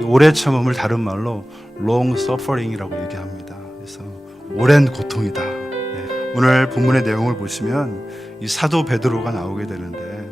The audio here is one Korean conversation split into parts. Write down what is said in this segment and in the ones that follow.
이 오래 참음을 다른 말로 long suffering이라고 얘기합니다. 그래서 오랜 고통이다. 네. 오늘 본문의 내용을 보시면 이 사도 베드로가 나오게 되는데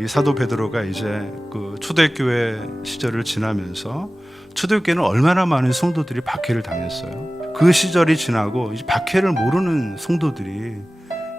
이 사도 베드로가 이제 그 초대교회 시절을 지나면서 초대교회는 얼마나 많은 성도들이 박해를 당했어요. 그 시절이 지나고 이제 박해를 모르는 성도들이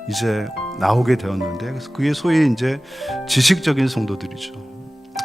이제 나오게 되었는데 그래서 그게 소위 이제 지식적인 성도들이죠.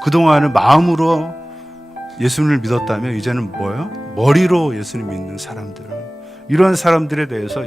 그동안은 마음으로 예수님을 믿었다면 이제는 뭐예요? 머리로 예수님 믿는 사람들. 이런 사람들에 대해서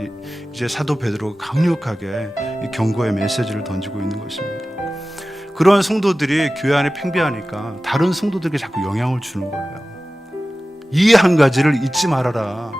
이제 사도 베드로가 강력하게 이 경고의 메시지를 던지고 있는 것입니다. 그런 성도들이 교회 안에 팽배하니까 다른 성도들에게 자꾸 영향을 주는 거예요. 이 한 가지를 잊지 말아라.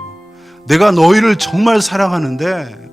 내가 너희를 정말 사랑하는데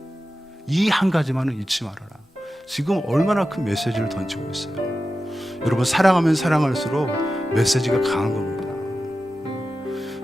이 한 가지만은 잊지 말아라. 지금 얼마나 큰 메시지를 던지고 있어요. 여러분 사랑하면 사랑할수록 메시지가 강한 겁니다.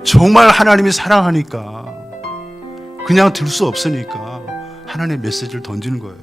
정말 하나님이 사랑하니까 그냥 들 수 없으니까 하나님의 메시지를 던지는 거예요.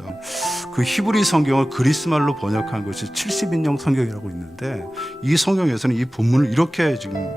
그 히브리 성경을 그리스 말로 번역한 것이 70인용 성경이라고 있는데 이 성경에서는 이 본문을 이렇게 지금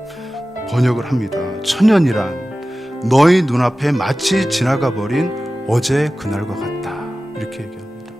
번역을 합니다. 천년이란 너희 눈앞에 마치 지나가 버린 어제 그날과 같다. 이렇게 얘기합니다.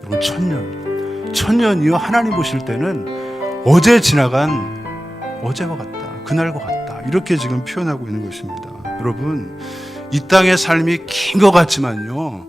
여러분 천년. 천년이요 하나님 보실 때는 어제 지나간 어제와 같다. 그날과 같다. 이렇게 지금 표현하고 있는 것입니다. 여러분 이 땅의 삶이 긴 것 같지만요.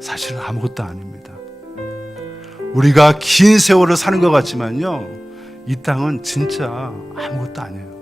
사실은 아무것도 아닙니다. 우리가 긴 세월을 사는 것 같지만요. 이 땅은 진짜 아무것도 아니에요.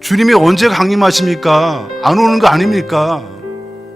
주님이 언제 강림하십니까? 안 오는 거 아닙니까?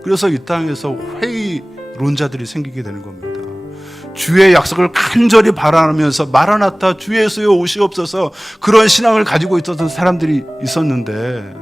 그래서 이 땅에서 회의론자들이 생기게 되는 겁니다. 주의 약속을 간절히 바라면서 마라나타 주 예수여 오시옵소서 그런 신앙을 가지고 있었던 사람들이 있었는데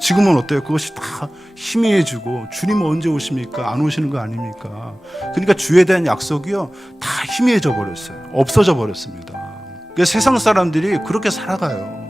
지금은 어때요? 그것이 다 희미해지고 주님 언제 오십니까? 안 오시는 거 아닙니까? 그러니까 주에 대한 약속이요 다 희미해져 버렸어요. 없어져 버렸습니다. 그러니까 세상 사람들이 그렇게 살아가요.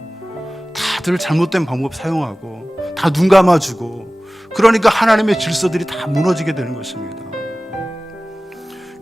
다들 잘못된 방법 사용하고 다 눈 감아주고 그러니까 하나님의 질서들이 다 무너지게 되는 것입니다.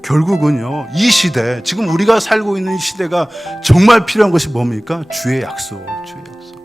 결국은요 이 시대 지금 우리가 살고 있는 이 시대가 정말 필요한 것이 뭡니까? 주의 약속, 주의 약속.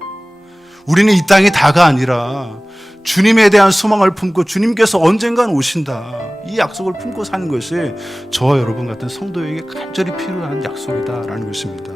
우리는 이 땅이 다가 아니라 주님에 대한 소망을 품고 주님께서 언젠간 오신다. 이 약속을 품고 사는 것이 저와 여러분 같은 성도에게 간절히 필요한 약속이다라는 것입니다.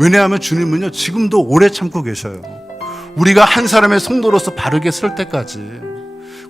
왜냐하면 주님은요 지금도 오래 참고 계셔요. 우리가 한 사람의 성도로서 바르게 설 때까지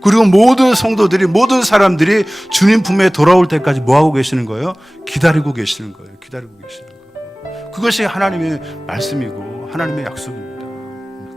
그리고 모든 성도들이 모든 사람들이 주님 품에 돌아올 때까지 뭐 하고 계시는 거예요? 기다리고 계시는 거예요. 기다리고 계시는 거예요. 그것이 하나님의 말씀이고 하나님의 약속입니다.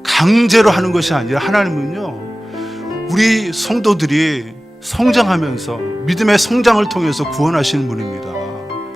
강제로 하는 것이 아니라 하나님은요 우리 성도들이 성장하면서 믿음의 성장을 통해서 구원하시는 분입니다.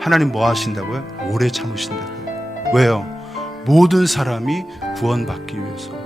하나님 뭐 하신다고요? 오래 참으신다고요. 왜요? 모든 사람이 구원받기 위해서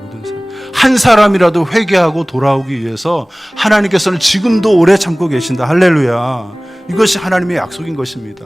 한 사람이라도 회개하고 돌아오기 위해서 하나님께서는 지금도 오래 참고 계신다. 할렐루야. 이것이 하나님의 약속인 것입니다.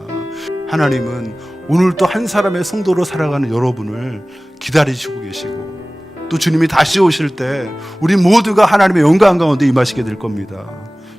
하나님은 오늘 또한 사람의 성도로 살아가는 여러분을 기다리시고 계시고 또 주님이 다시 오실 때 우리 모두가 하나님의 영광 가운데 임하시게 될 겁니다.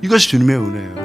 이것이 주님의 은혜예요.